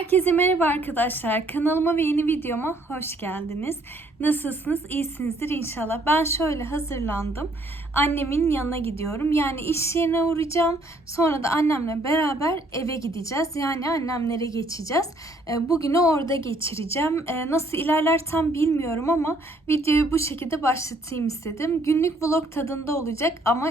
Herkese merhaba arkadaşlar. Kanalıma ve yeni videoma hoş geldiniz. Nasılsınız? İyisinizdir inşallah. Ben şöyle hazırlandım. Annemin yanına gidiyorum. Yani iş yerine uğrayacağım. Sonra da annemle beraber eve gideceğiz. Yani annemlere geçeceğiz. Ee, Bugünü orada geçireceğim. Ee, Nasıl ilerler tam bilmiyorum ama videoyu bu şekilde başlatayım istedim. Günlük vlog tadında olacak ama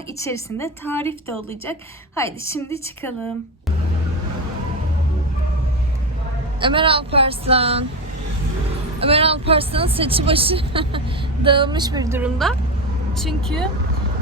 içerisinde tarif de olacak. Haydi şimdi çıkalım. Ömer Alparslan. Ömer Alparslan'ın saçı başı dağılmış bir durumda. Çünkü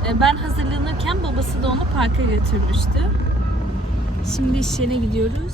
e, ben hazırlanırken babası da onu parka götürmüştü. Şimdi iş yerine gidiyoruz.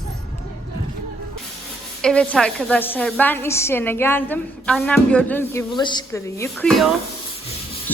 Evet arkadaşlar ben iş yerine geldim. Annem gördüğünüz gibi bulaşıkları yıkıyor.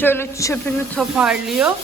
Şöyle çöpünü toparlıyor.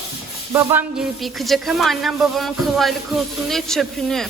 Babam gelip yıkacak ama annem babamın kolaylık olsun diye çöpünü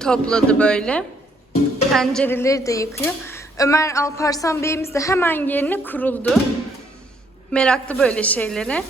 topladı böyle. Tencereleri de yıkıyor. Ömer Alparslan Bey'imiz de hemen yerine kuruldu. Meraklı böyle şeylere.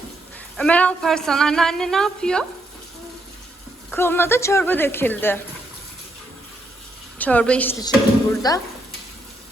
Ömer Alparslan anneanne ne yapıyor? Koluna da çorba döküldü. Çorba içti çünkü burada.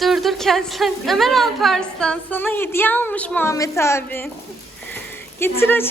dur dur kendisi. Ömer Alparslan sana hediye almış Muhammed abi. Getir aç.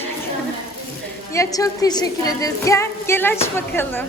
Ya çok teşekkür ederiz. Gel gel aç bakalım.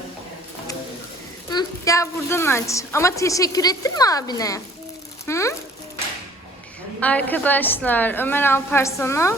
Gel buradan aç. Ama teşekkür ettin mi abine? Hı? Arkadaşlar Ömer Alparslan'a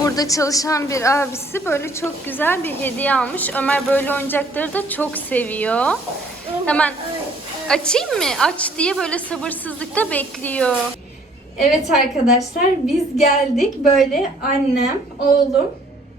burada çalışan bir abisi böyle çok güzel bir hediye almış. Ömer böyle oyuncakları da çok seviyor. Hemen açayım mı? Aç diye böyle sabırsızlıkla bekliyor. Evet arkadaşlar biz geldik. Böyle annem, oğlum,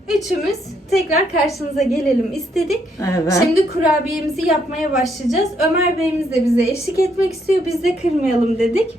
üçümüz tekrar karşınıza gelelim istedik. Evet. Şimdi kurabiyemizi yapmaya başlayacağız. Ömer Bey'imiz de bize eşlik etmek istiyor. Biz de kırmayalım dedik.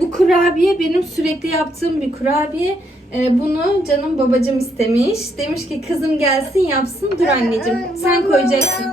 Bu kurabiye benim sürekli yaptığım bir kurabiye. Ee, bunu canım babacım istemiş. Demiş ki kızım gelsin yapsın. Dur anneciğim sen koyacaksın.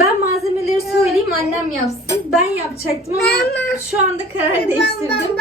Ben malzemeleri söyleyeyim annem yapsın. Ben yapacaktım ama şu anda karar değiştirdim.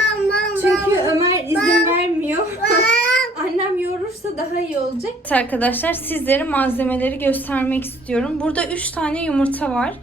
Çünkü Ömer izin vermiyor. Annem yoğurursa daha iyi olacak. Evet arkadaşlar sizlere malzemeleri göstermek istiyorum. Burada 3 tane yumurta var.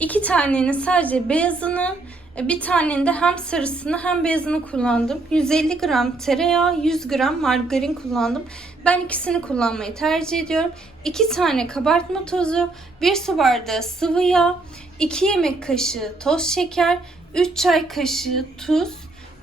2 tanenin sadece beyazını, bir tanenin de hem sarısını hem beyazını kullandım. 150 gram tereyağı, 100 gram margarin kullandım. Ben ikisini kullanmayı tercih ediyorum. 2 tane kabartma tozu, 1 su bardağı sıvı yağ, 2 yemek kaşığı toz şeker, 3 çay kaşığı tuz,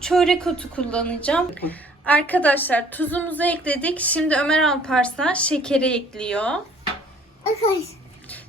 çörek otu kullanacağım. Arkadaşlar tuzumuzu ekledik. Şimdi Ömer Alparslan şekeri ekliyor.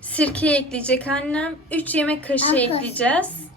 Sirke ekleyecek annem. 3 yemek kaşığı Arkadaş. ekleyeceğiz.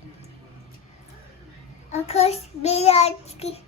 Arkadaş birazcık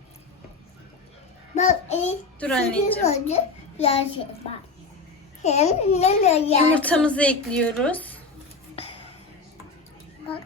bak iyi. Dur anneciğim. Biraz şey bak. Hem ne ne ya? Yumurtamızı ekliyoruz. Bak.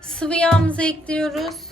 Sıvı yağımızı ekliyoruz.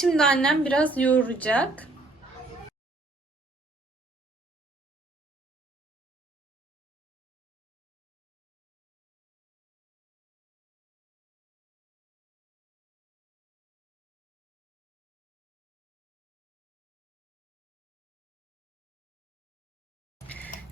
Şimdi annem biraz yoğuracak.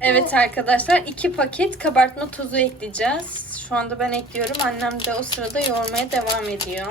Evet arkadaşlar iki paket kabartma tozu ekleyeceğiz. Şu anda ben ekliyorum. Annem de o sırada yoğurmaya devam ediyor.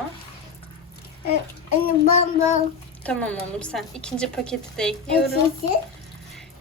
Ee, Anne ben ben. Tamam oğlum sen ikinci paketi de ekliyorum. Sesi.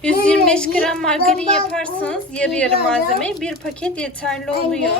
125 gram margarin yaparsanız yarı yarı malzemeye bir paket yeterli oluyor.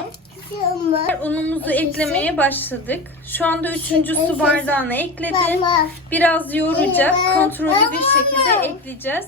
Unumuzu eklemeye başladık. Şu anda üçüncü su bardağına ekledim. Baba. Biraz yoğuracak. Kontrollü bir şekilde ekleyeceğiz.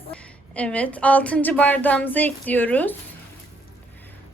Evet, altıncı bardağımıza ekliyoruz.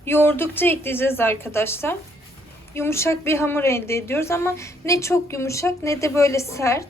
Yoğurdukça ekleyeceğiz arkadaşlar. Yumuşak bir hamur elde ediyoruz ama ne çok yumuşak ne de böyle sert.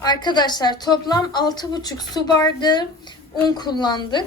Arkadaşlar toplam 6,5 su bardağı un kullandık.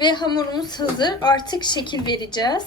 Ve hamurumuz hazır. Artık şekil vereceğiz.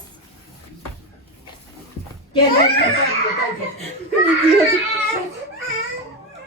Gel.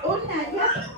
Onlar yap.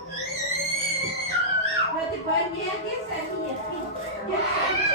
Hadi banyoya gel sen yap. Gel sen.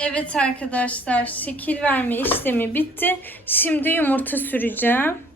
Evet arkadaşlar şekil verme işlemi bitti. Şimdi yumurta süreceğim.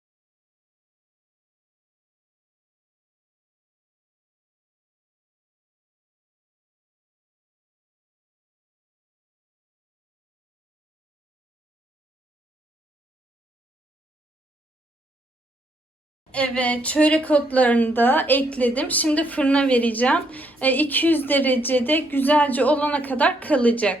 Evet, çörek otlarını da ekledim. Şimdi fırına vereceğim. E, 200 derecede güzelce olana kadar kalacak.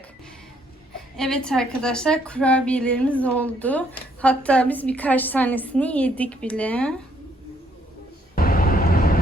Evet arkadaşlar, kurabiyelerimiz oldu. Hatta biz birkaç tanesini yedik bile.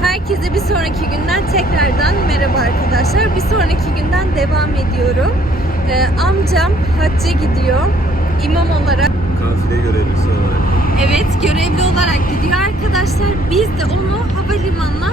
Herkese bir sonraki günden tekrardan merhaba arkadaşlar. Bir sonraki günden devam ediyorum. E, amcam hacca gidiyor. İmam olarak Kafile görevlisi olarak. Evet görevli olarak gidiyor arkadaşlar. Biz de onu havalimanına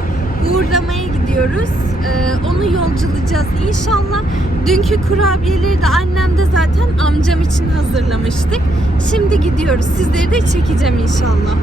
uğurlamaya gidiyoruz. Ee, onu yolculayacağız inşallah. Dünkü kurabiyeleri de annem de zaten amcam için hazırlamıştık. Şimdi gidiyoruz. Sizleri de çekeceğim inşallah.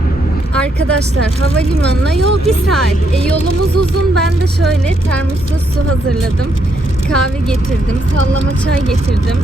Arkadaşlar havalimanına yol bir saat. E, yolumuz uzun. Ben de şöyle termosla su hazırladım. Kahve getirdim. Sallama çay getirdim.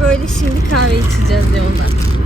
Böyle şimdi kahve içeceğiz yolda.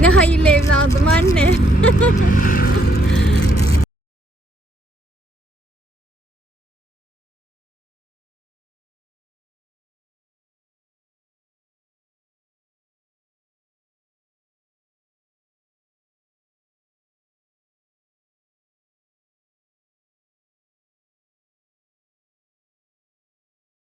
Ne hayırlı evladım anne.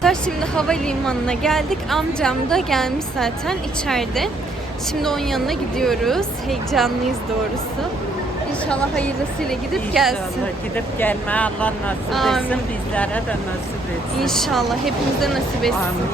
Şimdi havalimanına geldik. Amcam da gelmiş zaten içeride. Şimdi onun yanına gidiyoruz. Heyecanlıyız doğrusu. İnşallah hayırlısıyla gidip gelsin. İnşallah gidip gelme Allah nasip Amin. etsin bizlere de nasip etsin. İnşallah hepimize nasip etsin. Amin.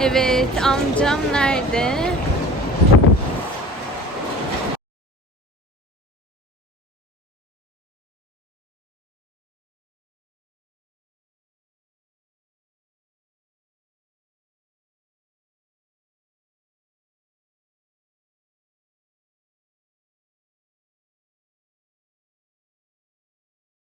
Evet amcam nerede?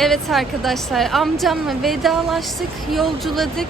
Evet arkadaşlar amcamla vedalaştık, yolculadık.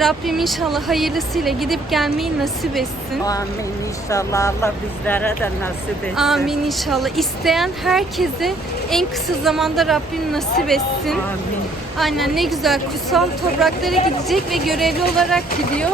Rabbim inşallah hayırlısıyla gidip gelmeyi nasip etsin. Amin inşallah Allah bizlere de nasip etsin. Amin inşallah. İsteyen herkese en kısa zamanda Rabbim nasip etsin. Amin. Aynen ne güzel kutsal topraklara gidecek ve görevli olarak gidiyor.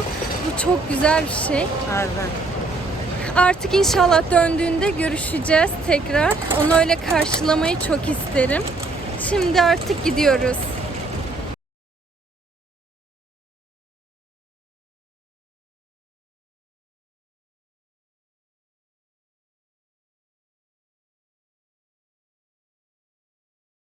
Bu çok güzel bir şey. Evet. Artık inşallah döndüğünde görüşeceğiz tekrar. Onu öyle karşılamayı çok isterim. Şimdi artık gidiyoruz.